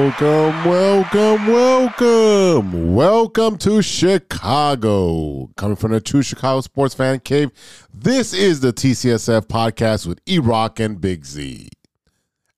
Welcome, welcome, welcome. Welcome to Chicago. Coming from the True Chicago Sports Fan Cave, this is the TCSF podcast with E Rock and Big Z.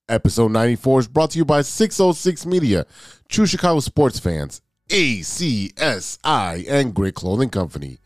Episode 94 is brought to you by 606 Media, True Chicago Sports Fans, ACSI, and Grit Clothing Company.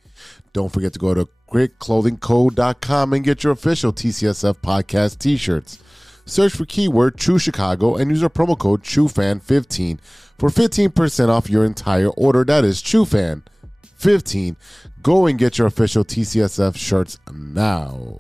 Don't forget to go to gritclothingco.com and get your official TCSF podcast t shirts. Search for keyword True Chicago and use our promo code TrueFan15 for 15% off your entire order. That is TrueFan15. Go and get your official TCSF shirts now.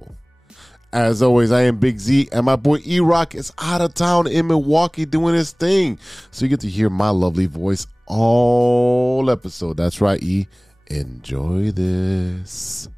As always, I am Big Z, and my boy E Rock is out of town in Milwaukee doing his thing. So you get to hear my lovely voice all episode. That's right, E. Enjoy this.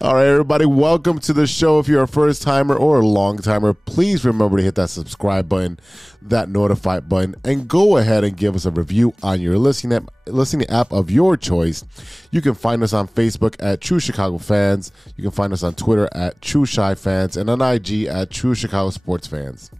All right, everybody, welcome to the show. If you're a first timer or a long timer, please remember to hit that subscribe button, that notify button, and go ahead and give us a review on your listening app, listening app of your choice. You can find us on Facebook at True Chicago Fans. You can find us on Twitter at True Chi Fans and on IG at True Chicago Sports Fans.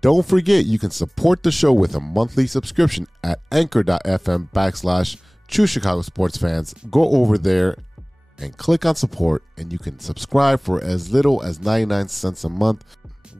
Don't forget, you can support the show with a monthly subscription at anchor.fm backslash True Chicago Sports Fans. Go over there and click on support, and you can subscribe for as little as 99 cents a month.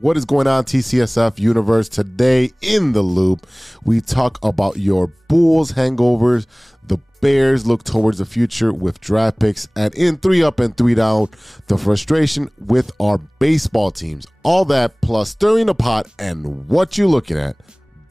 What is going on, TCSF universe? Today in the loop, we talk about your Bulls hangovers. The Bears look towards the future with draft picks, and in three up and three down, the frustration with our baseball teams. All that plus stirring the pot and what you looking at.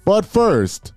But first,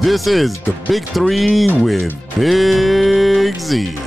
This is the Big Three with Big Z.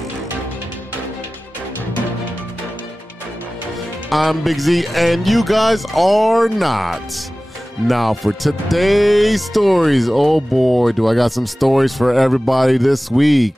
I'm Big Z, and you guys are not. Now, for today's stories, oh boy, do I got some stories for everybody this week.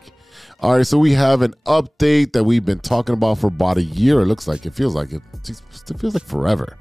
All right, so we have an update that we've been talking about for about a year. It looks like it feels like it, it feels like forever.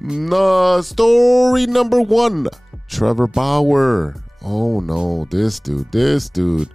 No, uh, story number one Trevor Bauer oh no, this dude, this dude.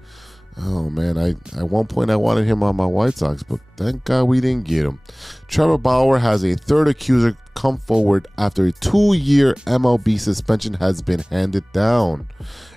Oh man, I at one point I wanted him on my White Sox, but thank God we didn't get him. Trevor Bauer has a third accuser come forward after a two-year MLB suspension has been handed down.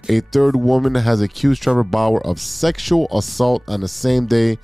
A third woman has accused Trevor Bauer of sexual assault on the same day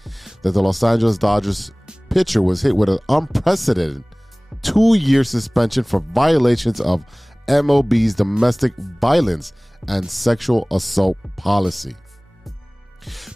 that the Los Angeles Dodgers pitcher was hit with an unprecedented two-year suspension for violations of MLB's domestic violence and sexual assault policy.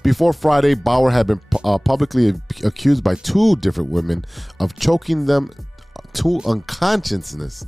Before Friday, Bauer had been uh, publicly accused by two different women of choking them to unconsciousness,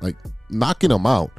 like knocking them out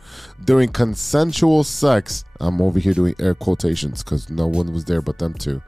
during consensual sex. I'm over here doing air quotations because no one was there but them two,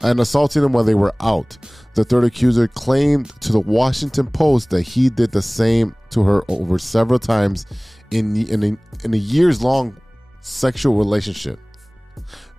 and assaulting them while they were out. The third accuser claimed to the Washington Post that he did the same to her over several times in in a, in a years long sexual relationship.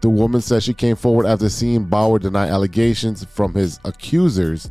The woman says she came forward after seeing Bauer deny allegations from his accusers.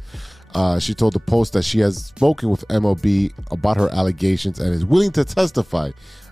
Uh, she told the Post that she has spoken with MLB about her allegations and is willing to testify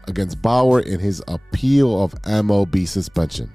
against Bauer in his appeal of MLB suspension.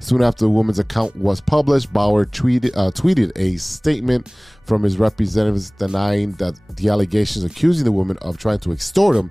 Soon after the woman's account was published, Bauer tweeted, uh, tweeted a statement from his representatives denying that the allegations accusing the woman of trying to extort him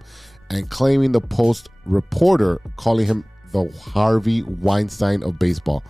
and claiming the Post reporter calling him the Harvey Weinstein of baseball.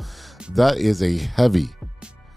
That is a heavy,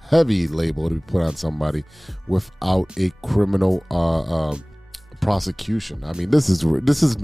heavy label to be put on somebody without a criminal uh, uh, prosecution. I mean, this is this is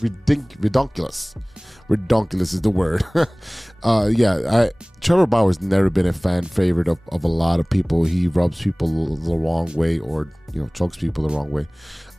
ridiculous. Ridiculous is the word. uh, yeah, I, Trevor Bauer's never been a fan favorite of, of a lot of people. He rubs people the wrong way or you know chokes people the wrong way.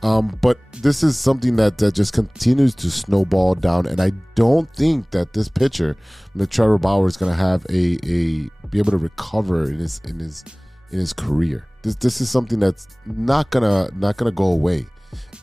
Um, but this is something that, that just continues to snowball down, and I don't think that this pitcher, the Trevor Bauer, is going to have a, a be able to recover in his in his in his career. This this is something that's not gonna not gonna go away.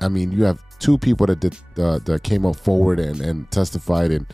I mean, you have two people that did uh, that came up forward and, and testified, and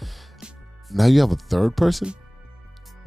now you have a third person.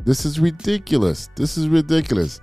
This is ridiculous. This is ridiculous.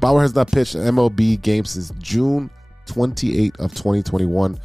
Bauer has not pitched an MLB game since June 28 of 2021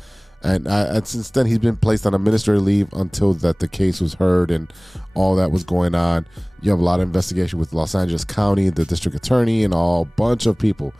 and, and since then he's been placed on administrative leave until that the case was heard and all that was going on you have a lot of investigation with los angeles county the district attorney and all bunch of people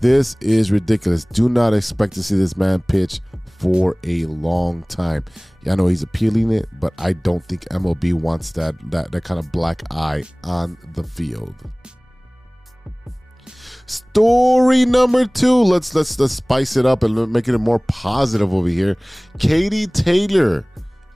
this is ridiculous do not expect to see this man pitch for a long time yeah, i know he's appealing it but i don't think mlb wants that that, that kind of black eye on the field Story number two. Let's let's let's spice it up and make it more positive over here. Katie Taylor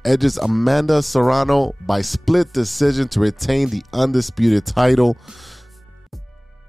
edges Amanda Serrano by split decision to retain the undisputed title.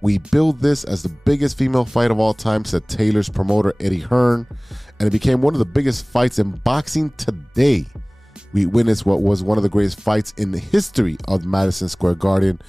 We build this as the biggest female fight of all time, said Taylor's promoter Eddie Hearn, and it became one of the biggest fights in boxing today we witnessed what was one of the greatest fights in the history of Madison Square Garden.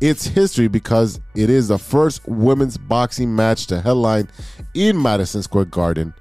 It's history because it is the first women's boxing match to headline in Madison Square Garden.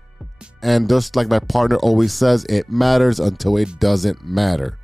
And just like my partner always says, it matters until it doesn't matter.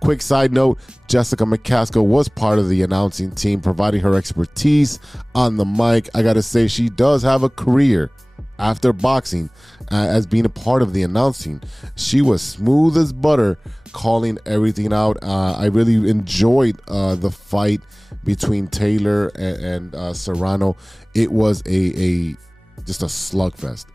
Quick side note Jessica McCaskill was part of the announcing team, providing her expertise on the mic. I gotta say, she does have a career after boxing uh, as being a part of the announcing. She was smooth as butter, calling everything out. Uh, I really enjoyed uh, the fight between Taylor and, and uh, Serrano. It was a, a just a slugfest.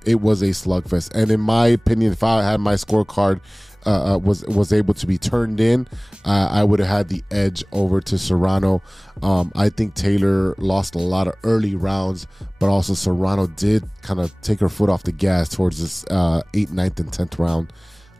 It was a slugfest, and in my opinion, if I had my scorecard uh, uh, was was able to be turned in, uh, I would have had the edge over to Serrano. Um, I think Taylor lost a lot of early rounds, but also Serrano did kind of take her foot off the gas towards this uh, eighth, ninth, and tenth round.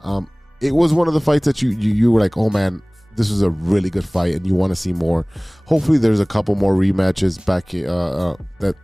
Um, it was one of the fights that you, you you were like, oh man, this was a really good fight, and you want to see more. Hopefully, there's a couple more rematches back uh, uh, that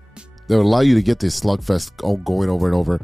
that allow you to get this slugfest going over and over.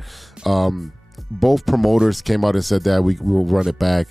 Um, both promoters came out and said that we, will run it back.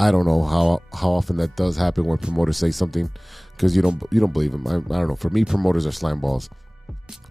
I don't know how how often that does happen when promoters say something because you don't you don't believe them. I, I, don't know. For me, promoters are slime balls.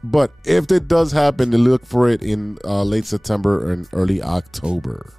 But if it does happen, look for it in uh, late September and early October.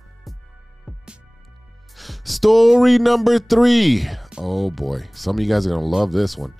Story number three. Oh boy, some of you guys are gonna love this one.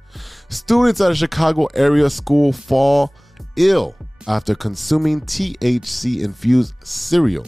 Students at a Chicago area school fall ill after consuming THC infused cereal.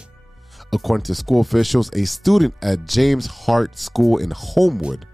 According to school officials, a student at James Hart School in Homewood,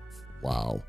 wow,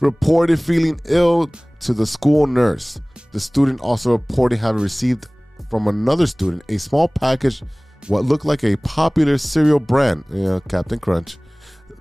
reported feeling ill to the school nurse. The student also reported having received from another student a small package, what looked like a popular cereal brand, Captain Crunch.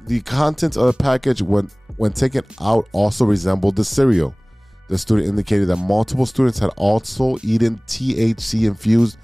The contents of the package, when when taken out, also resembled the cereal. The student indicated that multiple students had also eaten THC infused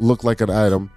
look like an item.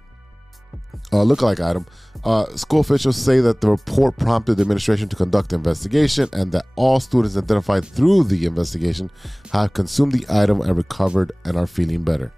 Uh, look like item. Uh, school officials say that the report prompted the administration to conduct an investigation and that all students identified through the investigation have consumed the item and recovered and are feeling better.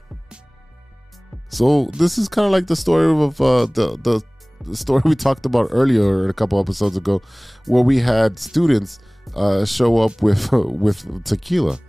So this is kind of like the story of uh, the, the the story we talked about earlier a couple episodes ago, where we had students uh, show up with with tequila.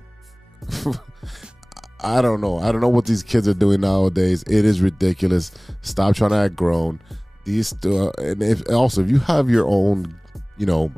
I don't know. I don't know what these kids are doing nowadays. It is ridiculous. Stop trying to act grown. These uh, and if also if you have your own, you know,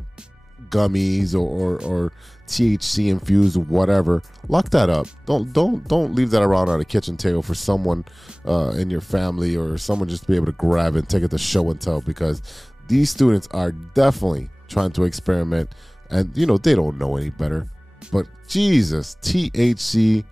gummies or, or, or THC infused whatever, lock that up. Don't don't don't leave that around on a kitchen table for someone uh, in your family or someone just to be able to grab it and take it to show and tell because these students are definitely trying to experiment and you know they don't know any better. But Jesus, THC.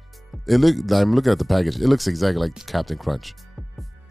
It look. I'm looking at the package. It looks exactly like Captain Crunch,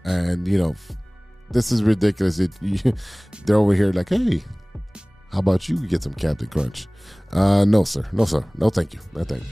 and you know, this is ridiculous. It, you, they're over here like, hey, how about you get some Captain Crunch? Uh, no, sir. No, sir. No, thank you. No, thank you.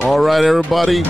All right, everybody.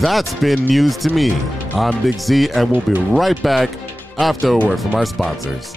That's been news to me. I'm Big Z, and we'll be right back after a word from our sponsors.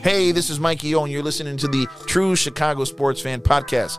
Hey, this is Mikey O, and you're listening to the True Chicago Sports Fan Podcast.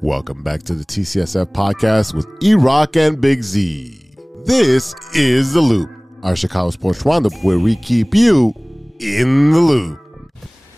Welcome back to the TCSF podcast with E Rock and Big Z. This is The Loop, our Chicago Sports Roundup, where we keep you in the loop.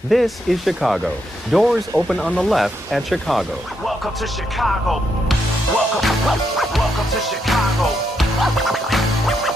This is Chicago. Doors open on the left at Chicago. Welcome to Chicago. Welcome, welcome to Chicago.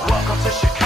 Welcome to Chicago.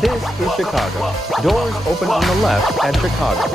This is Chicago. Doors open on the left at Chicago.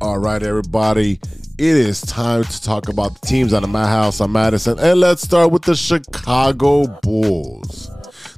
All right, everybody. It is time to talk about the teams out of my house on Madison. And let's start with the Chicago Bulls.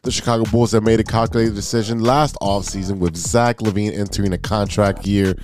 The Chicago Bulls have made a calculated decision last offseason with Zach LaVine entering a contract year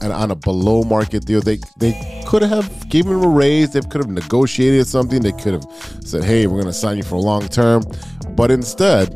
and on a below market deal. They they could have given him a raise. They could have negotiated something. They could have said, hey, we're going to sign you for a long term. But instead,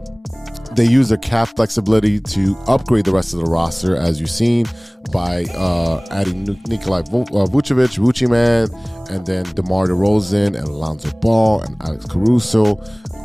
they use their cap flexibility to upgrade the rest of the roster, as you've seen, by uh, adding Nikolai uh, Vucevic, Vucci Man, and then DeMar DeRozan and Alonzo Ball and Alex Caruso.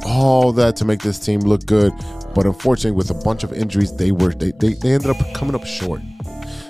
All that to make this team look good. But unfortunately, with a bunch of injuries, they were they, they, they ended up coming up short.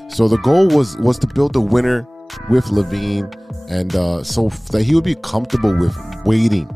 So the goal was was to build a winner with LaVine, and uh, so that he would be comfortable with waiting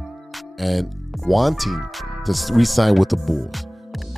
and wanting to re-sign with the Bulls.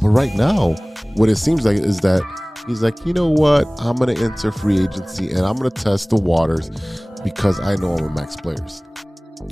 But right now, what it seems like is that he's like, you know what? I'm gonna enter free agency and I'm gonna test the waters because I know I'm a max player.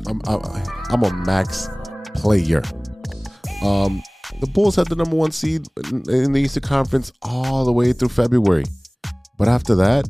I'm I'm, I'm a max player. Um, the Bulls had the number one seed in the Eastern Conference all the way through February, but after that,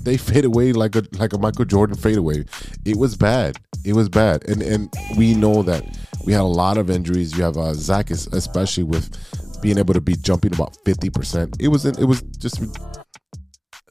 they fade away like a like a Michael Jordan fadeaway. It was bad. It was bad, and and we know that we had a lot of injuries. You have uh, Zach, especially with being able to be jumping about fifty percent. It was it was just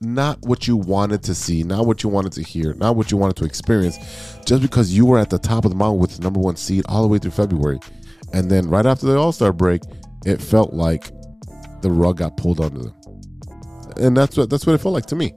not what you wanted to see, not what you wanted to hear, not what you wanted to experience. Just because you were at the top of the mountain with the number one seed all the way through February, and then right after the All Star break, it felt like the rug got pulled under them, and that's what that's what it felt like to me.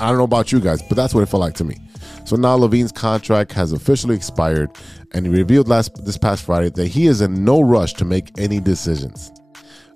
I don't know about you guys, but that's what it felt like to me. So now LaVine's contract has officially expired, and he revealed last this past Friday that he is in no rush to make any decisions.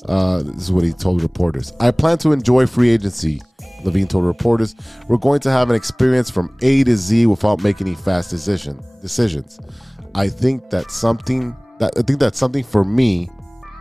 Uh, this is what he told reporters. I plan to enjoy free agency. LaVine told reporters, "We're going to have an experience from A to Z without making any fast decision decisions. I think that something that I think that's something for me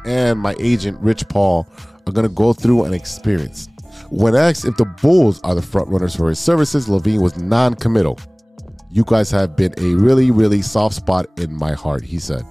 and my agent Rich Paul are going to go through an experience." When asked if the Bulls are the front runners for his services, LaVine was non-committal. You guys have been a really, really soft spot in my heart, he said.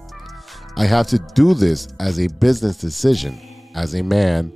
I have to do this as a business decision, as a man,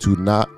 to not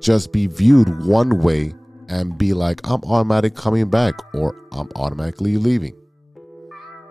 just be viewed one way and be like, I'm automatic coming back or I'm automatically leaving.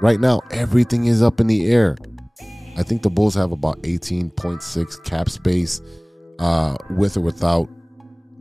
Right now, everything is up in the air. I think the Bulls have about 18.6 cap space uh, with or without,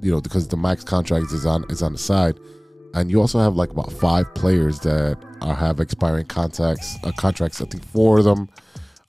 you know, because the max contract is on is on the side and you also have like about five players that are have expiring contracts. Uh, contracts. I think four of them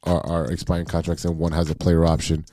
are, are expiring contracts, and one has a player option.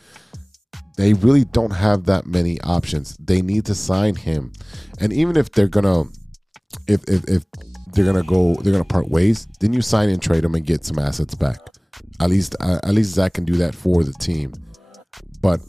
They really don't have that many options. They need to sign him, and even if they're gonna, if if, if they're gonna go, they're gonna part ways. Then you sign and trade him and get some assets back. At least, uh, at least Zach can do that for the team. But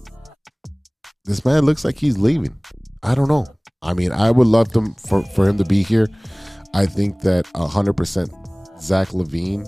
this man looks like he's leaving. I don't know. I mean, I would love them for, for him to be here. I think that 100% Zach LaVine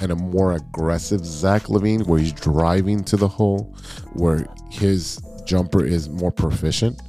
and a more aggressive Zach LaVine where he's driving to the hole, where his jumper is more proficient,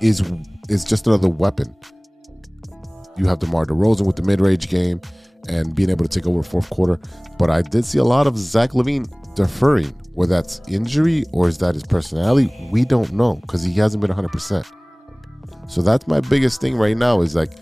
is is just another weapon. You have DeMar DeRozan with the mid range game, and being able to take over fourth quarter. But I did see a lot of Zach LaVine deferring. Whether that's injury or is that his personality, we don't know because he hasn't been 100%. So that's my biggest thing right now is like,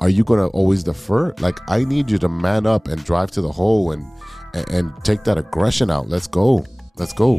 are you going to always defer? Like, I need you to man up and drive to the hole and, and, and take that aggression out. Let's go. Let's go.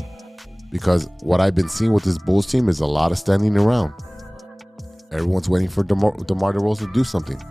Because what I've been seeing with this Bulls team is a lot of standing around. Everyone's waiting for DeMar, DeMar DeRozan to do something.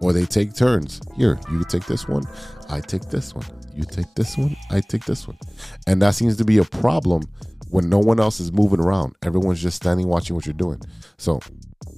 Or they take turns. Here, you take this one. I take this one. You take this one. I take this one. And that seems to be a problem when no one else is moving around. Everyone's just standing watching what you're doing. So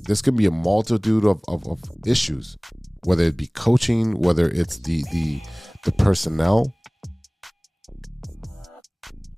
this could be a multitude of, of, of issues, whether it be coaching, whether it's the the the personnel.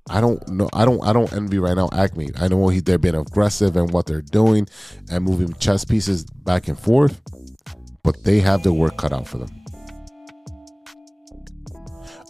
I don't know. I don't. I don't envy right now. AKME. I know he, they're being aggressive and what they're doing and moving chess pieces back and forth, but they have their work cut out for them.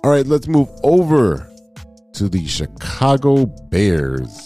All right, let's move over to the Chicago Bears.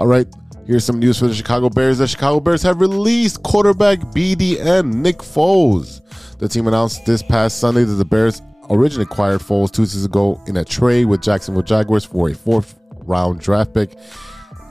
All right, here's some news for the Chicago Bears. The Chicago Bears have released quarterback BDN Nick Foles. The team announced this past Sunday that the Bears originally acquired Foles two seasons ago in a trade with Jacksonville Jaguars for a fourth round draft pick.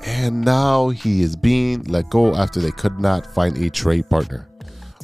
And now he is being let go after they could not find a trade partner.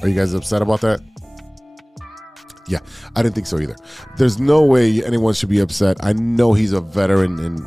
Are you guys upset about that? Yeah, I didn't think so either. There's no way anyone should be upset. I know he's a veteran, and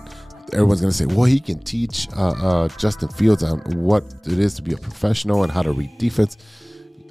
everyone's gonna say, "Well, he can teach uh, uh, Justin Fields on what it is to be a professional and how to read defense."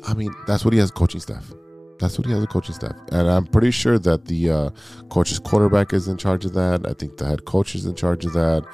I mean, that's what he has coaching staff. That's what he has a coaching staff, and I'm pretty sure that the uh, coach's quarterback is in charge of that. I think the head coach is in charge of that.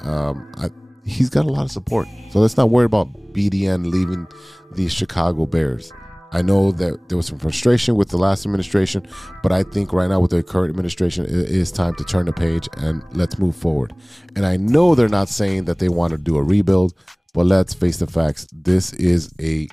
Um, I, he's got a lot of support, so let's not worry about BDN leaving the Chicago Bears. I know that there was some frustration with the last administration, but I think right now with the current administration, it is time to turn the page and let's move forward. And I know they're not saying that they want to do a rebuild, but let's face the facts. This is a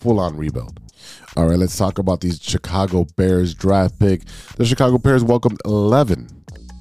full on rebuild. All right, let's talk about these Chicago Bears draft pick. The Chicago Bears welcomed 11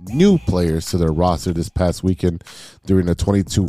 new players to their roster this past weekend during the 22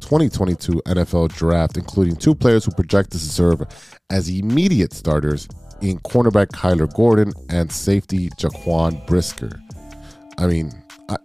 2022 NFL draft, including two players who projected to serve as immediate starters in cornerback Kyler Gordon and safety Jaquan Brisker. I mean,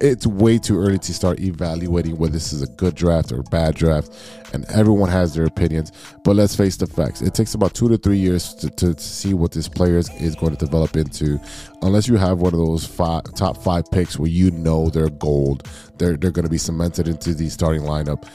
it's way too early to start evaluating whether this is a good draft or a bad draft, and everyone has their opinions. But let's face the facts: it takes about two to three years to, to see what this player is, is going to develop into, unless you have one of those five, top five picks where you know they're gold, they're they're going to be cemented into the starting lineup.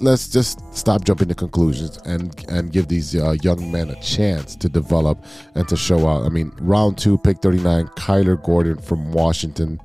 Let's just stop jumping to conclusions and and give these uh, young men a chance to develop and to show out. I mean, round two, pick thirty nine, Kyler Gordon from Washington.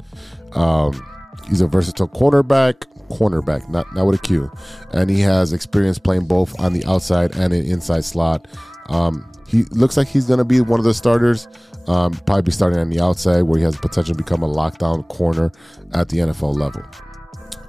Um, he's a versatile cornerback, cornerback, not not with a Q, and he has experience playing both on the outside and an inside slot. Um, he looks like he's going to be one of the starters. Um, probably be starting on the outside, where he has potential to become a lockdown corner at the NFL level.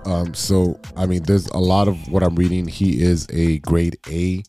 Um, so, I mean, there's a lot of what I'm reading. He is a grade A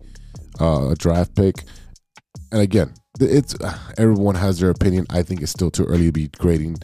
uh, draft pick, and again, it's everyone has their opinion. I think it's still too early to be grading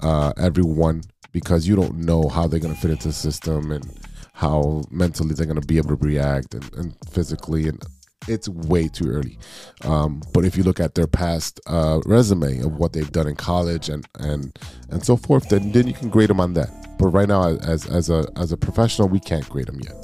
uh, everyone because you don't know how they're going to fit into the system and how mentally they're going to be able to react and, and physically and it's way too early. Um, but if you look at their past uh, resume of what they've done in college and and and so forth, then then you can grade them on that. But right now, as as a as a professional, we can't grade them yet.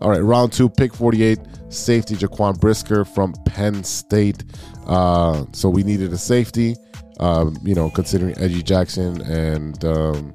All right, round two, pick forty eight, safety Jaquan Brisker from Penn State. Uh, so we needed a safety. Um, you know, considering Eddie Jackson and um,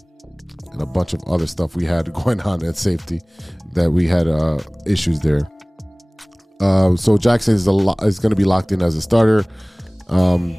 and a bunch of other stuff we had going on at safety, that we had uh, issues there. Uh, so Jackson is, lo- is going to be locked in as a starter. Um,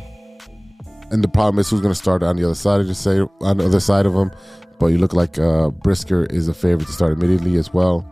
and the problem is who's going to start on the other side of the say on the other side of him. But you look like uh, Brisker is a favorite to start immediately as well.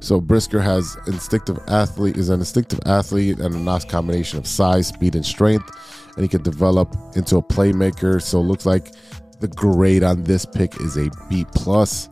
So Brisker has instinctive athlete is an instinctive athlete and a nice combination of size, speed, and strength, and he can develop into a playmaker. So it looks like the grade on this pick is a B plus.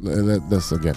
That's again.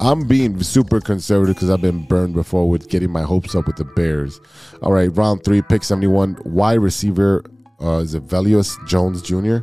I'm being super conservative because I've been burned before with getting my hopes up with the Bears. All right, round three, pick 71, wide receiver uh, is it Jones Jr.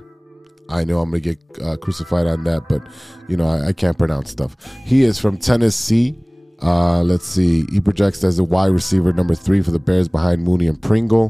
I know I'm gonna get uh, crucified on that, but you know I, I can't pronounce stuff. He is from Tennessee. Uh, let's see. He projects as a wide receiver number three for the Bears behind Mooney and Pringle.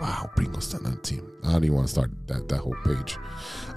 Wow, Pringle's still on the team. I don't even want to start that that whole page.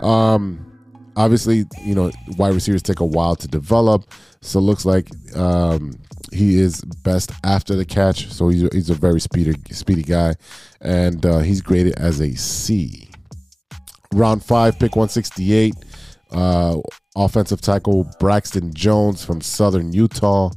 Um, obviously, you know, wide receivers take a while to develop. So it looks like um, he is best after the catch. So he's a, he's a very speedy speedy guy, and uh, he's graded as a C. Round five, pick 168. Uh, offensive tackle Braxton Jones from Southern Utah.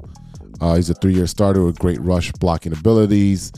Uh, he's a three-year starter with great rush blocking abilities.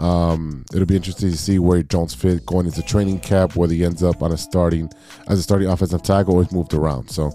Um, it'll be interesting to see where Jones fit going into training camp, whether he ends up on a starting as a starting offensive tackle or he's moved around. So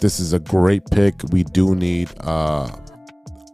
this is a great pick. We do need uh,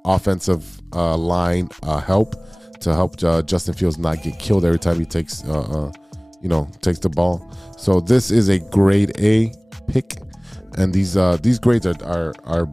offensive uh, line uh, help to help uh, Justin Fields not get killed every time he takes uh, uh, you know takes the ball. So this is a grade A pick, and these these grades are are, are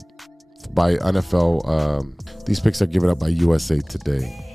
by NFL. Um, these picks are given up by USA Today.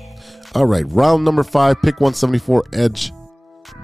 All right, round number five, pick 174, edge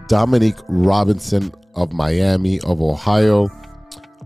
Dominique Robinson of Miami of Ohio.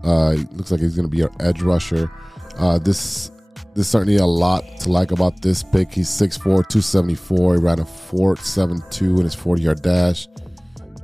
Uh, looks like he's going to be our edge rusher. Uh, this there's certainly a lot to like about this pick. He's 6'4", 274. He ran a 4.72 in his 40 yard dash.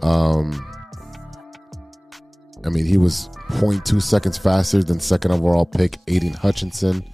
Um, I mean, he was 0.2 seconds faster than second overall pick Aidan Hutchinson.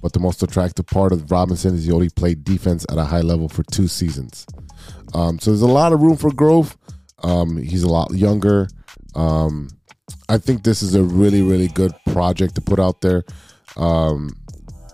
But the most attractive part of Robinson is he only played defense at a high level for two seasons. Um, so there's a lot of room for growth. Um, he's a lot younger. Um, I think this is a really, really good project to put out there. Um,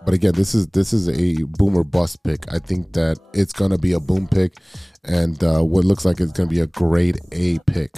but again, this is this is a boomer bust pick. I think that it's gonna be a boom pick, and uh, what looks like it's gonna be a grade A pick.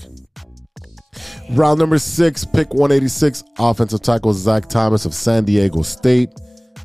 Round number six, pick 186, offensive tackle Zach Thomas of San Diego State.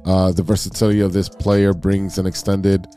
Uh, the versatility of this player brings an extended,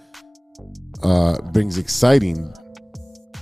uh, brings exciting.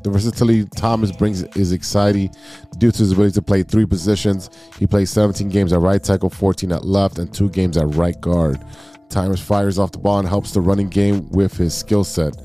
The versatility Thomas brings is exciting due to his ability to play three positions. He plays 17 games at right tackle, 14 at left, and two games at right guard. Thomas fires off the ball and helps the running game with his skill set.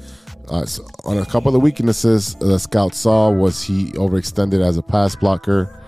Uh, so on a couple of the weaknesses the scout saw was he overextended as a pass blocker.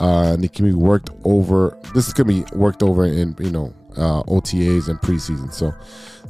Uh, and it can be worked over. This is to be worked over in you know uh, OTAs and preseason. So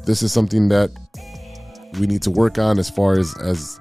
this is something that we need to work on as far as as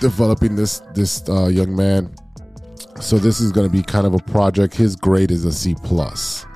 developing this this uh, young man. So this is going to be kind of a project. His grade is a C plus.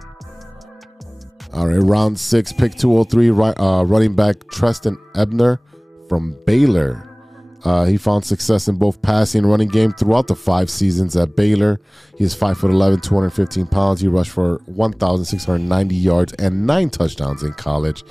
All right, round six, pick 203, right, uh, running back Trestan Ebner from Baylor. Uh, he found success in both passing and running game throughout the five seasons at Baylor. He is 5'11, 215 pounds. He rushed for 1,690 yards and nine touchdowns in college.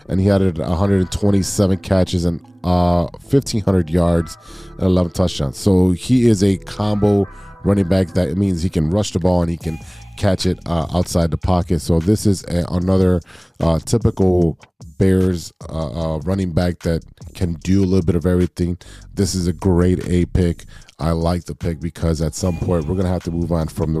And he had 127 catches and uh, 1,500 yards and 11 touchdowns. So he is a combo running back. That means he can rush the ball and he can catch it uh, outside the pocket. So this is a, another uh, typical Bears uh, uh, running back that can do a little bit of everything. This is a great A pick. I like the pick because at some point we're gonna have to move on from the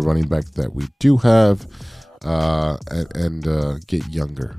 running back that we do have uh, and, and uh, get younger.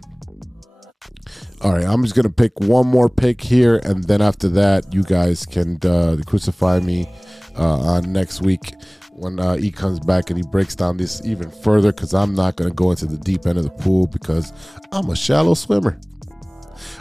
All right, I'm just gonna pick one more pick here, and then after that, you guys can crucify me on next week when uh, he comes back and he breaks down this even further because I'm not going to go into the deep end of the pool because I'm a shallow swimmer.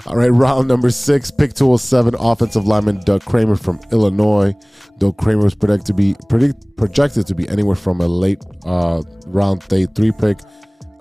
All right, round number six, pick 207, offensive lineman Doug Kramer from Illinois. Doug Kramer was projected to be predict, projected to be anywhere from a late uh, round day three pick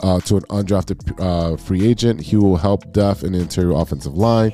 uh, to an undrafted uh, free agent. He will help depth in the interior offensive line,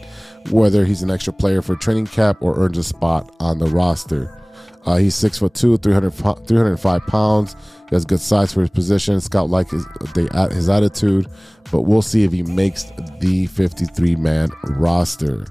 whether he's an extra player for training cap or earns a spot on the roster. Uh, he's six foot two, 300, 305 pounds. He has good size for his position. Scout like his his attitude, but we'll see if he makes the 53 man roster.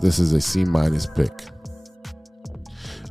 This is a C minus pick.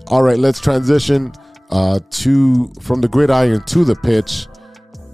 All right, let's transition uh, to from the gridiron to the pitch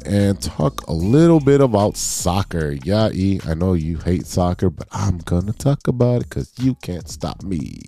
and talk a little bit about soccer. Yeah, E, I know you hate soccer, but I'm gonna talk about it because you can't stop me.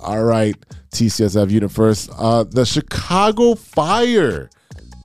All right, TCSF unit first. Uh, the Chicago Fire.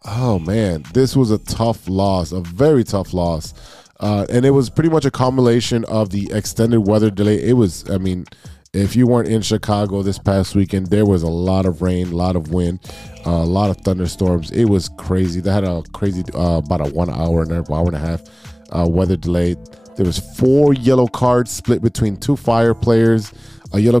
Oh man, this was a tough loss, a very tough loss. Uh, and it was pretty much a combination of the extended weather delay. It was, I mean, If you weren't in Chicago this past weekend, there was a lot of rain, a lot of wind, uh, a lot of thunderstorms. It was crazy. They had a crazy uh, about a one hour and a hour and a half uh, weather delay. There was four yellow cards split between two fire players. A yellow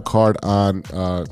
card on. Uh,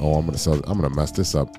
oh, I'm gonna sell, I'm gonna mess this up.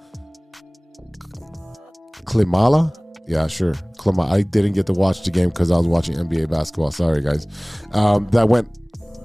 Klimala. Yeah, sure. Klimala. I didn't get to watch the game because I was watching NBA basketball. Sorry, guys. Um, that went.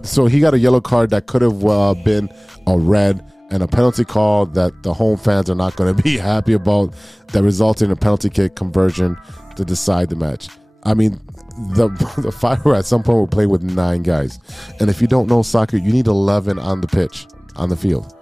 So he got a yellow card that could have uh, been a red and a penalty call that the home fans are not going to be happy about. That resulted in a penalty kick conversion to decide the match. I mean, the the Fire at some point will play with nine guys, and if you don't know soccer, you need eleven on the pitch on the field.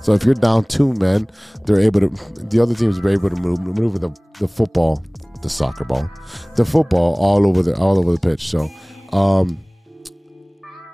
So if you're down two men, they're able to. The other teams are able to move, maneuver the, the football, the soccer ball, the football all over the all over the pitch. So, um,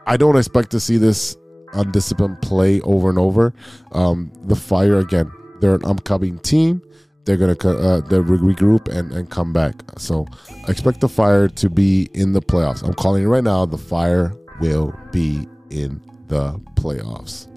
I don't expect to see this undisciplined play over and over. Um, the Fire again, they're an upcoming team. They're gonna uh, they regroup and, and come back. So I expect the Fire to be in the playoffs. I'm calling it right now. The Fire will be in the playoffs.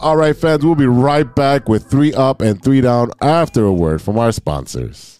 All right, fans, we'll be right back with three up and three down after a word from our sponsors.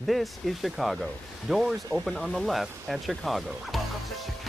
This is Chicago. Doors open on the left at Chicago. Welcome to Chicago.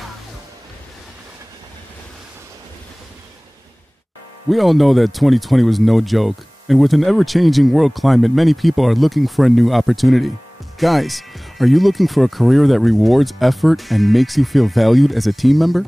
We all know that 2020 was no joke, and with an ever changing world climate, many people are looking for a new opportunity. Guys, are you looking for a career that rewards effort and makes you feel valued as a team member?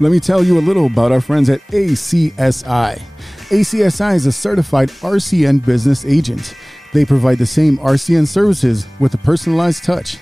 Let me tell you a little about our friends at ACSI. ACSI is a certified RCN business agent. They provide the same RCN services with a personalized touch.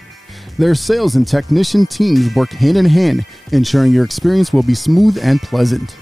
Their sales and technician teams work hand in hand, ensuring your experience will be smooth and pleasant.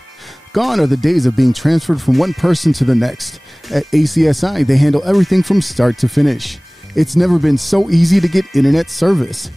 Gone are the days of being transferred from one person to the next. At ACSI, they handle everything from start to finish. It's never been so easy to get internet service.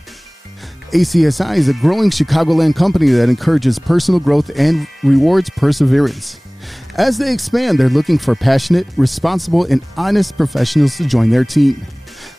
ACSI is a growing Chicagoland company that encourages personal growth and rewards perseverance. As they expand, they're looking for passionate, responsible, and honest professionals to join their team.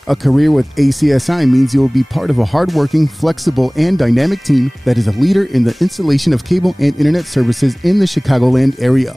A career with ACSI means you will be part of a hardworking, flexible, and dynamic team that is a leader in the installation of cable and internet services in the Chicagoland area.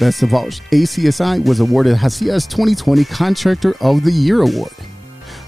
Best of all, ACSI was awarded Hacias 2020 Contractor of the Year award.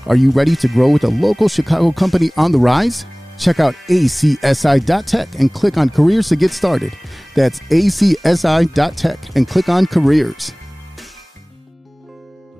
Are you ready to grow with a local Chicago company on the rise? Check out acsi.tech and click on careers to get started. That's acsi.tech and click on careers.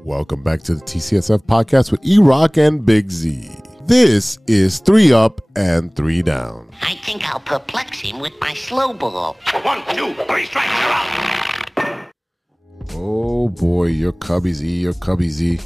Welcome back to the TCSF podcast with E Rock and Big Z. This is three up and three down. I think I'll perplex him with my slow ball. One, two, three strikes, you're out. Oh boy, your Cubbies E, your Cubbies E.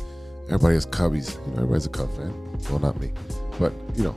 Everybody has Cubbies. You know, everybody's a Cub fan. Well, not me, but you know,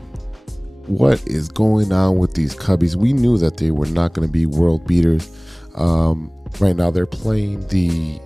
what is going on with these Cubbies? We knew that they were not going to be world beaters. Um, right now, they're playing the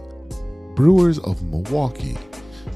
Brewers of Milwaukee.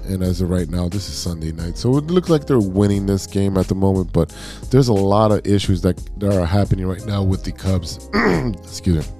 And as of right now, this is Sunday night. So it looks like they're winning this game at the moment, but there's a lot of issues that, that are happening right now with the Cubs. Excuse me.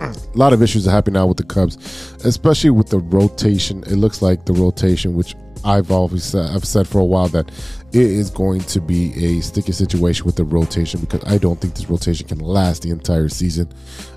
A lot of issues are happening now with the Cubs, especially with the rotation. It looks like the rotation, which I've always said, I've said for a while that it is going to be a sticky situation with the rotation because I don't think this rotation can last the entire season.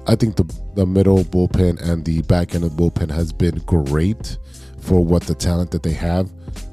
I think the the middle bullpen and the back end of the bullpen has been great for what the talent that they have,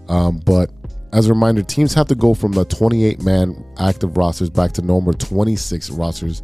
um, but as a reminder, teams have to go from the 28 man active rosters back to no more 26 rosters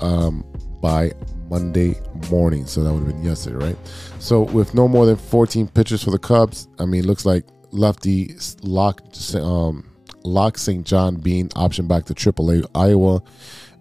um, by Monday morning. So that would have been yesterday, right? So with no more than 14 pitchers for the Cubs, I mean, looks like lefty Locke um, Locke St. John being optioned back to AAA Iowa,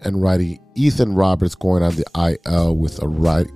and righty Ethan Roberts going on the IL with a right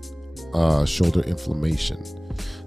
uh, shoulder inflammation.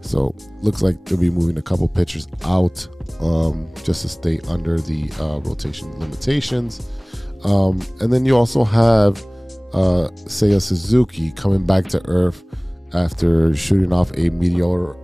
So looks like they'll be moving a couple pitchers out um, just to stay under the uh, rotation limitations. Um, and then you also have uh, Seiya Suzuki coming back to Earth after shooting off a meteor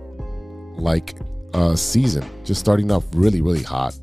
like uh, season, just starting off really, really hot.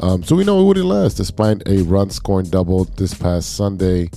Um, so we know it wouldn't last despite a run scoring double this past Sunday.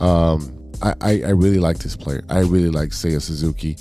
Um, I, I, I really like this player. I really like Seiya Suzuki.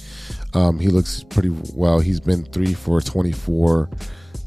Um, he looks pretty well. He's been three for 24.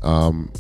Um,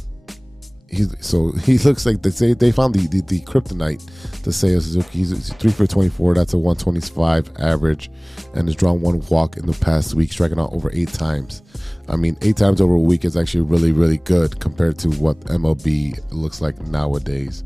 he's so he looks like they say they found the the, the kryptonite to Seiya Suzuki. He's, three for twenty four. That's a one twenty five average, and has drawn one walk in the past week, striking out over eight times. I mean, eight times over a week is actually really really good compared to what MLB looks like nowadays.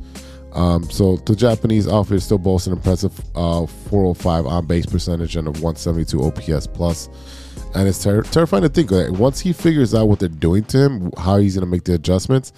Um, so the Japanese outfit still boasts an impressive uh, 405 on base percentage and a 172 OPS plus. And it's ter- terrifying to think that once he figures out what they're doing to him, how he's going to make the adjustments.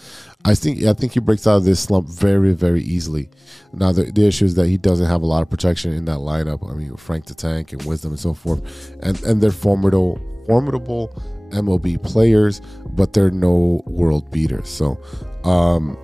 I think I think he breaks out of this slump very very easily. Now the, the issue is that he doesn't have a lot of protection in that lineup. I mean Frank the Tank and Wisdom and so forth, and and they're formidable formidable MLB players, but they're no world beaters. So. Um,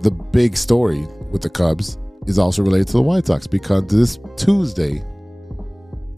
the big story with the Cubs is also related to the White Sox because this Tuesday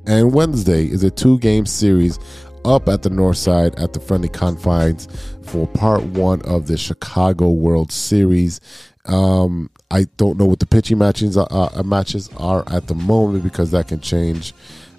and Wednesday is a two game series up at the north side at the friendly confines for part one of the Chicago World Series. Um, I don't know what the pitching matches are, uh, matches are at the moment because that can change.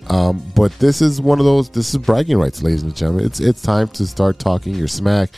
Um, but this is one of those. This is bragging rights, ladies and gentlemen. It's it's time to start talking your smack,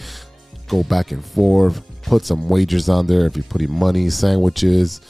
go back and forth, put some wagers on there. If you're putting money, sandwiches,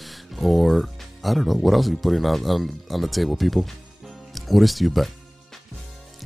or I don't know what else are you putting on on, on the table, people. What is do you bet?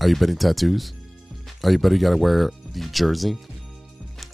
Are you betting tattoos? Are you betting you got to wear the jersey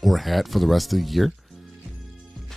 or hat for the rest of the year?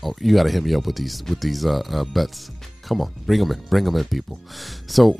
Oh, you got to hit me up with these with these uh, uh, bets. Come on, bring them in, bring them in, people. So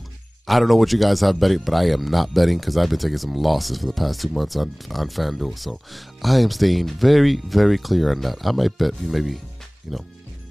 I don't know what you guys have betting, but I am not betting because I've been taking some losses for the past two months on on FanDuel. So I am staying very very clear on that. I might bet you maybe you know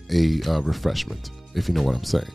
a uh, refreshment if you know what I'm saying.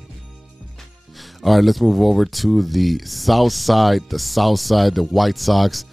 All right, let's move over to the south side. The south side, the White Sox.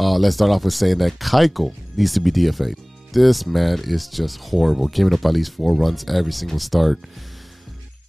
Uh, let's start off with saying that Keuchel needs to be DFA'd. This man is just horrible, giving up at least four runs every single start.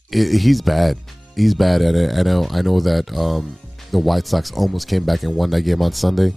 It, he's bad. He's bad at it. I know. I know that um, the White Sox almost came back and won that game on Sunday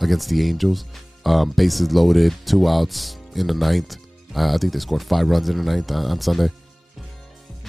against the Angels. Um, bases loaded, two outs in the ninth. Uh, I think they scored five runs in the ninth on, on Sunday.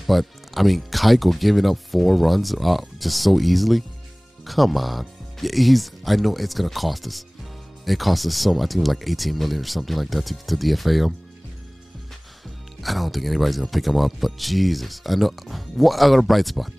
But I mean, Keuchel giving up four runs uh, just so easily. Come on, he's. I know it's gonna cost us. It cost us so. much. I think it was like 18 million or something like that to, to DFA him. I don't think anybody's gonna pick him up. But Jesus, I know. What I got a bright spot.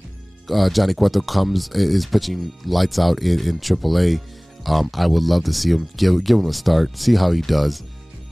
Uh, Johnny Cueto comes is pitching lights out in in AAA. Um, I would love to see him give give him a start, see how he does.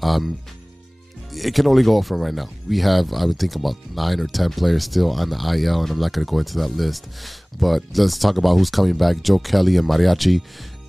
Um, it can only go up from right now. We have, I would think, about nine or ten players still on the IL, and I'm not going to go into that list. But let's talk about who's coming back. Joe Kelly and Mariachi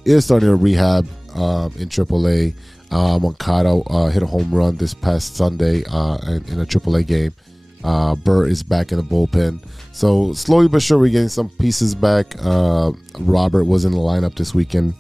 is starting to rehab um, in AAA. Uh, Moncada uh, hit a home run this past Sunday uh, in, in a AAA game. Uh, Burr is back in the bullpen. So slowly but sure, we're getting some pieces back. Uh, Robert was in the lineup this weekend.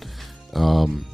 Um,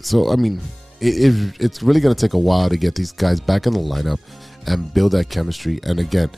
so I mean, it, it, it's really going to take a while to get these guys back in the lineup and build that chemistry. And again,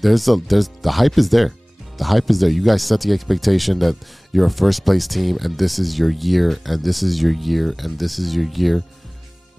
there's a there's the hype is there. The hype is there. You guys set the expectation that you're a first place team and this is your year and this is your year and this is your year.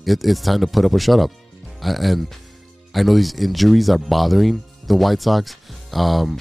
It, it's time to put up or shut up. I, and I know these injuries are bothering the White Sox, um,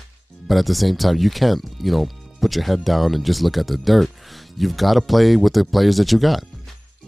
but at the same time, you can't you know put your head down and just look at the dirt. You've got to play with the players that you got.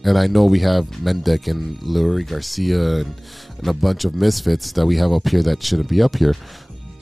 And I know we have Mendick and Leury Garcia and, and a bunch of misfits that we have up here that shouldn't be up here.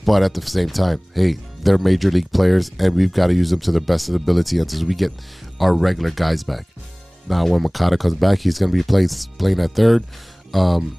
But at the same time, hey, they're major league players, and we've got to use them to the best of ability until we get our regular guys back. Now, when Moncada comes back, he's going to be playing playing at third. Um,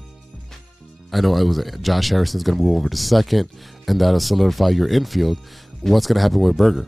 I know it was Josh Harrison's going to move over to second, and that'll solidify your infield. What's going to happen with Burger?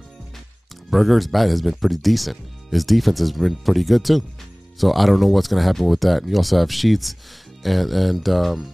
Burger's bat has been pretty decent. His defense has been pretty good too. So I don't know what's going to happen with that. And you also have Sheets and and um,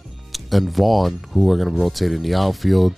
and Vaughn who are going to rotate in the outfield.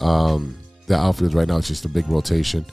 Um, the outfield right now is just a big rotation.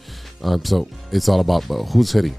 Um, so it's all about who's hitting.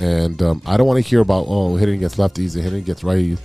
And um, I don't want to hear about oh hitting against lefties and hitting against righties.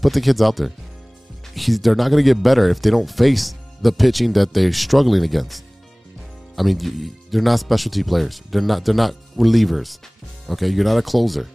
Put the kids out there. He's, they're not going to get better if they don't face the pitching that they're struggling against. I mean, you, they're not specialty players. They're not. They're not relievers. Okay, you're not a closer.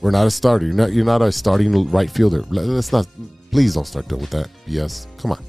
We're not a starter. You're not. You're not a starting right fielder. Let's not. Please don't start with that. Yes, come on.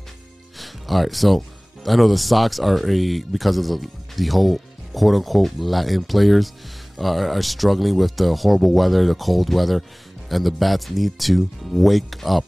All right. So I know the Sox are a because of the the whole quote unquote Latin players are, are struggling with the horrible weather, the cold weather, and the bats need to wake up.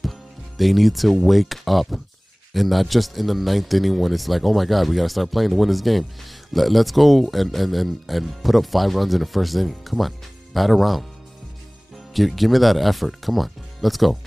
They need to wake up. and not just in the ninth inning when it's like, oh my god, we got to start playing to win this game. Let, let's go and, and and and put up five runs in the first inning. Come on, bat around. Give give me that effort. Come on, let's go.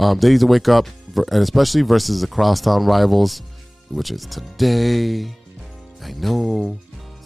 Um, they need to wake up, and especially versus the crosstown rivals, which is today. I know.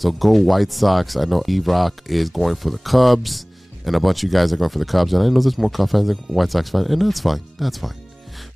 So go White Sox. I know E Rock is going for the Cubs, and a bunch of you guys are going for the Cubs. And I know there's more Cubs fans than White Sox fans, and that's fine. That's fine.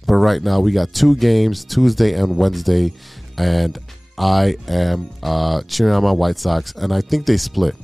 But right now we got two games, Tuesday and Wednesday, and I am uh, cheering on my White Sox, and I think they split.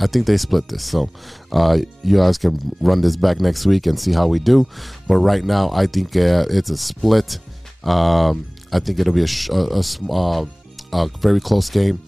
I think they split this. So uh, you guys can run this back next week and see how we do. But right now, I think uh, it's a split. Um, I think it'll be a, a, a, uh, a very close game,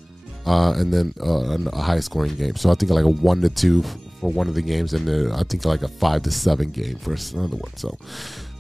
uh, and then uh, a high scoring game. So I think like a one to two for one of the games, and then I think like a five to seven game for another one. So.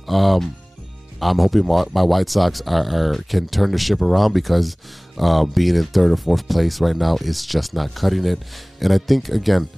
Um, I'm hoping my, my White Sox are, are can turn the ship around because uh, being in third or fourth place right now is just not cutting it. And I think again,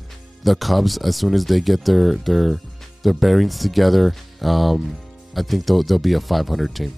the Cubs as soon as they get their their their bearings together, um, I think they'll they'll be a 500 team.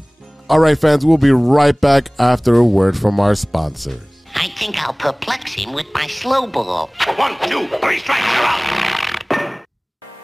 All right, fans, we'll be right back after a word from our sponsors. I think I'll perplex him with my slow ball. One, two, three strikes, you're out.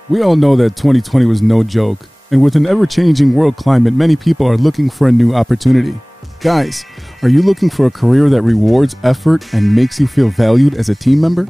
We all know that 2020 was no joke, and with an ever changing world climate, many people are looking for a new opportunity. Guys, are you looking for a career that rewards effort and makes you feel valued as a team member?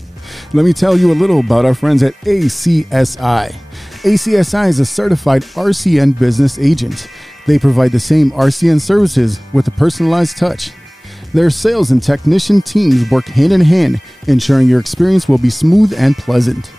Let me tell you a little about our friends at ACSI. ACSI is a certified RCN business agent. They provide the same RCN services with a personalized touch. Their sales and technician teams work hand in hand, ensuring your experience will be smooth and pleasant.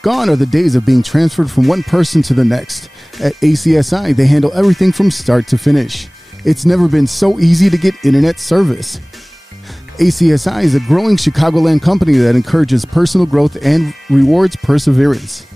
Gone are the days of being transferred from one person to the next. At ACSI, they handle everything from start to finish. It's never been so easy to get internet service. ACSI is a growing Chicagoland company that encourages personal growth and rewards perseverance.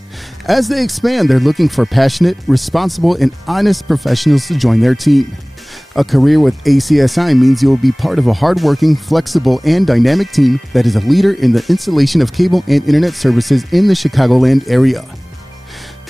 As they expand, they're looking for passionate, responsible, and honest professionals to join their team. A career with ACSI means you will be part of a hardworking, flexible, and dynamic team that is a leader in the installation of cable and internet services in the Chicagoland area.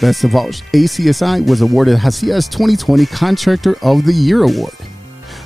Best of all, ACSI was awarded HACIA's 2020 Contractor of the Year award.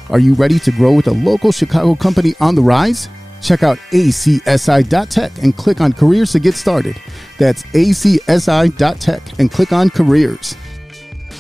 Are you ready to grow with a local Chicago company on the rise? Check out acsi.tech and click on careers to get started. That's acsi.tech and click on careers.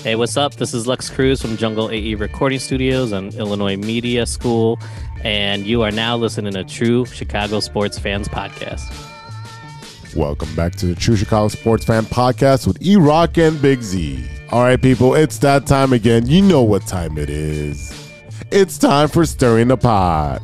Hey, what's up? This is Lex Cruz from Jungle AE Recording Studios and Illinois Media School, and you are now listening to True Chicago Sports Fans Podcast. Welcome back to the True Chicago Sports Fan Podcast with E Rock and Big Z. All right, people, it's that time again. You know what time it is. It's time for Stirring the Pot.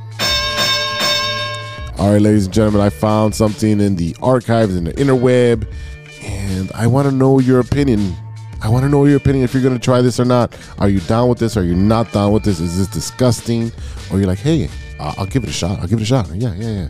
All right, ladies and gentlemen, I found something in the archives in the interweb, and I want to know your opinion. I want to know your opinion if you're going to try this or not. Are you down with this? Are you not down with this? Is this disgusting? Or you're like, hey, I'll give it a shot. I'll give it a shot. Yeah, yeah, yeah.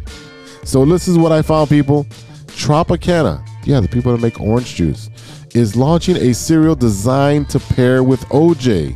So this is what I found, people. Tropicana, yeah, the people that make orange juice, is launching a cereal designed to pair with OJ.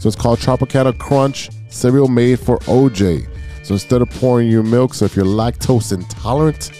So it's called Tropicana Crunch cereal made for OJ. So instead of pouring your milk, so if you're lactose intolerant,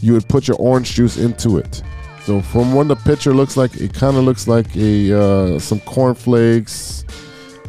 you would put your orange juice into it. So from what the picture looks like, it kind of looks like a uh, some cornflakes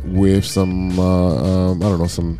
with some uh, um, I don't know some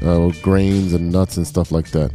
uh, grains and nuts and stuff like that.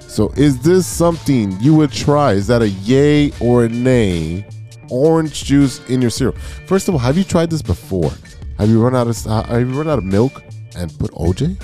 So is this something you would try? Is that a yay or a nay? Orange juice in your cereal. First of all, have you tried this before? Have you run out of have you run out of milk and put OJ?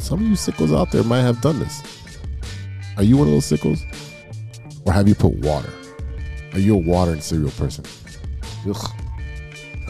Some of you sickles out there might have done this. Are you one of those sickles? Or have you put water? Are you a water and cereal person? Ugh.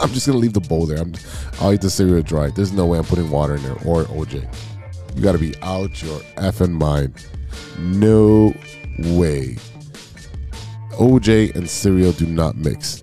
I'm just gonna leave the bowl there. I'm, I'll eat the cereal dry. There's no way I'm putting water in there or OJ. You gotta be out your effing mind. No way. OJ and cereal do not mix.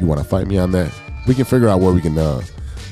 You wanna fight me on that? We can figure out where we can uh,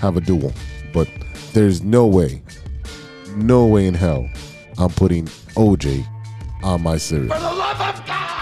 have a duel. But there's no way, no way in hell I'm putting OJ on my cereal. For the love of God!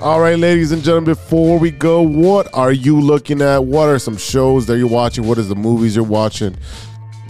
All right, ladies and gentlemen, before we go, what are you looking at? What are some shows that you're watching? What is the movies you're watching?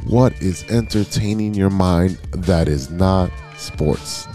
What is entertaining your mind that is not sports?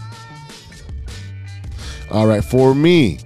All right, for me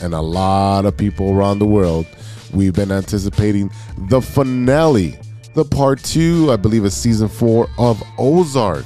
and a lot of people around the world, we've been anticipating the finale the part two, I believe, is season four of Ozark.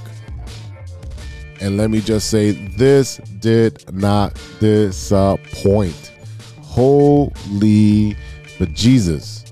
And let me just say, this did not disappoint. Holy but Jesus,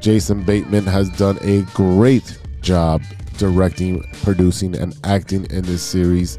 Jason Bateman has done a great job directing, producing, and acting in this series.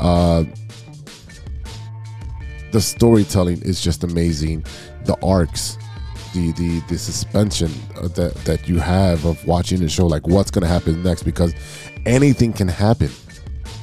Uh, the storytelling is just amazing. The arcs, the the the suspension uh, that that you have of watching the show, like what's gonna happen next, because anything can happen.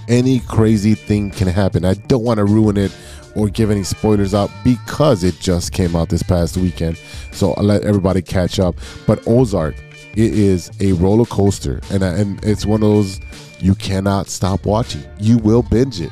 Any crazy thing can happen. I don't want to ruin it or give any spoilers out because it just came out this past weekend. So I'll let everybody catch up. But Ozark, it is a roller coaster, and uh, and it's one of those you cannot stop watching. You will binge it.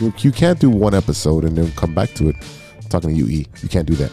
You, you can't do one episode and then come back to it. I'm talking to you, E. You can't do that.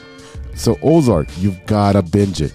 So Ozark, you've gotta binge it.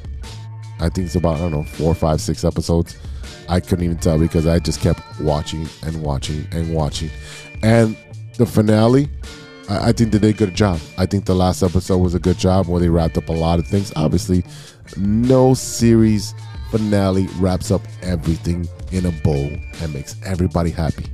I think it's about I don't know four, five, six episodes. I couldn't even tell because I just kept watching and watching and watching. And the finale, I, I think they did a good job. I think the last episode was a good job where they wrapped up a lot of things. Obviously, no series finale wraps up everything in a bow and makes everybody happy.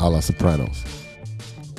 A la Sopranos.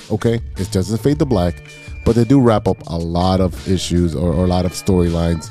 Okay? It doesn't fade to black, but they do wrap up a lot of issues or, or a lot of storylines.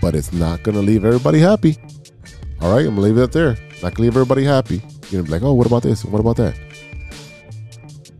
But it's not gonna leave everybody happy. All right, I'm gonna leave it there. Not gonna leave everybody happy. You're gonna be like, oh, what about this? What about that?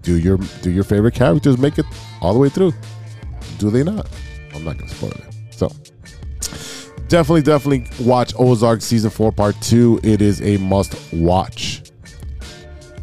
Do your do your favorite characters make it all the way through? Do they not? I'm not gonna spoil it. So definitely, definitely watch Ozark season four, part two. It is a must watch.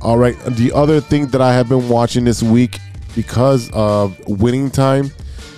All right, the other thing that I have been watching this week because of winning time,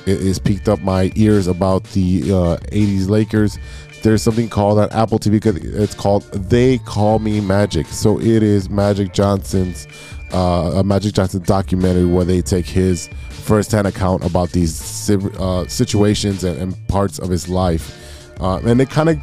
it has piqued up my ears about the uh, 80s Lakers. There's something called on Apple TV. Because it's called They Call Me Magic. So it is Magic Johnson's uh, a Magic Johnson documentary where they take his firsthand account about these uh, situations and, and, parts of his life, uh, and it kind of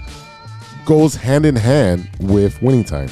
goes hand in hand with Winning Time.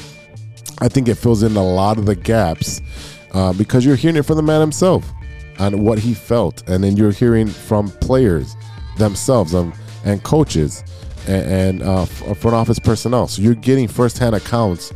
I think it fills in a lot of the gaps uh, because you're hearing it from the man himself and what he felt, and then you're hearing from players themselves um, and coaches and, and uh, front office personnel. So you're getting firsthand accounts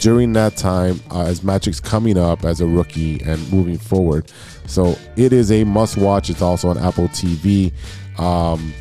during that time uh, as Magic's coming up as a rookie and moving forward. So it is a must watch. It's also on Apple TV. Um,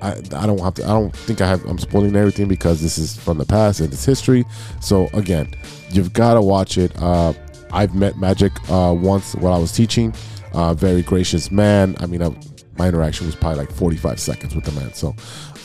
I, I don't have to. I don't think I have. I'm spoiling everything because this is from the past and it's history. So again, you've got to watch it. Uh, I've met Magic uh, once while I was teaching. Uh, very gracious man. I mean, I, my interaction was probably like 45 seconds with the man. So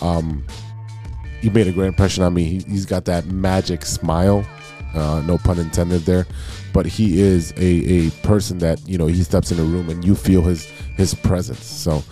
um, he made a great impression on me. He, has got that magic smile. Uh, no pun intended there, but he is a, a person that you know he steps in a room and you feel his his presence. So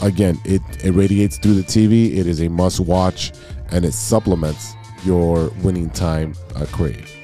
again, it, it radiates through the TV. It is a must watch, and it supplements your winning time uh, crave.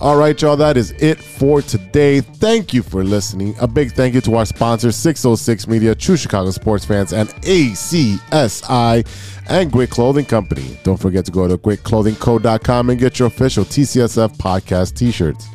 All right, y'all, that is it for today. Thank you for listening. A big thank you to our sponsors, 606 Media, True Chicago Sports Fans, and ACSI and Grit Clothing Company. Don't forget to go to gritclothingco.com and get your official TCSF podcast t shirts.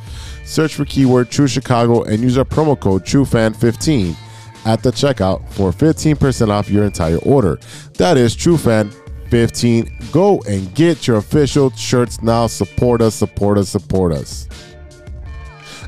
Search for keyword True Chicago and use our promo code TrueFan15 at the checkout for 15% off your entire order. That is TrueFan15. Go and get your official shirts now. Support us, support us, support us.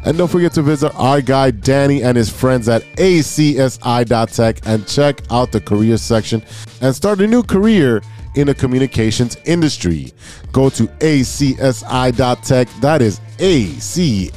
And don't forget to visit our guy Danny and his friends at acsi.tech and check out the career section and start a new career in the communications industry. Go to acsi.tech, that is acsi.tech,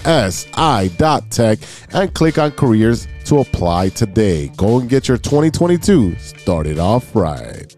and click on careers to apply today. Go and get your 2022 started off right.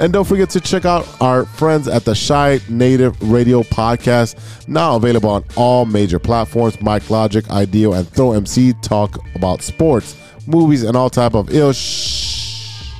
And don't forget to check out our friends at the Chi Native Radio Podcast, now available on all major platforms. Mike Logic, Ideal, and Throw MC talk about sports, movies, and all type of ill shh.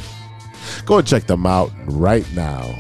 Go and check them out right now.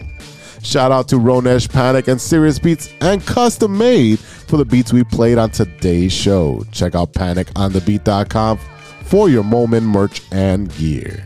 Shout out to Ronesh Panic and Serious Beats and custom made for the beats we played on today's show. Check out paniconthebeat.com for your moment merch and gear.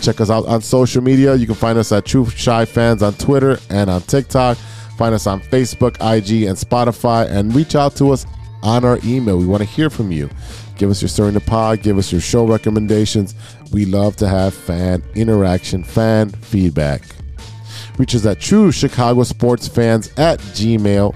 Check us out on social media. You can find us at True Chi Fans on Twitter and on TikTok. Find us on Facebook, IG, and Spotify, and reach out to us on our email. We want to hear from you. Give us your story in the pod. Give us your show recommendations. We love to have fan interaction, fan feedback. Reach us at true Chicago sports fans at gmail.com.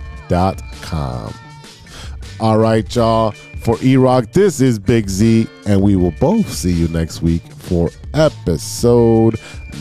All right, y'all. For E Rock, this is Big Z, and we will both see you next week for episode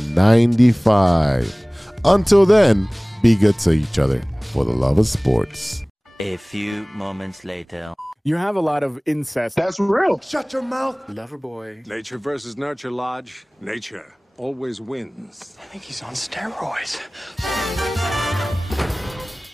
95. Until then, be good to each other for the love of sports. A few moments later. You have a lot of incest. That's real. Shut your mouth. Lover boy. Nature versus nurture, Lodge. Nature always wins. I think he's on steroids.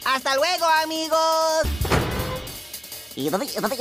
Hasta luego, amigos.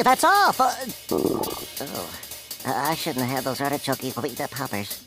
That's all. For... Uh, oh, I shouldn't have had those artichoke poppers.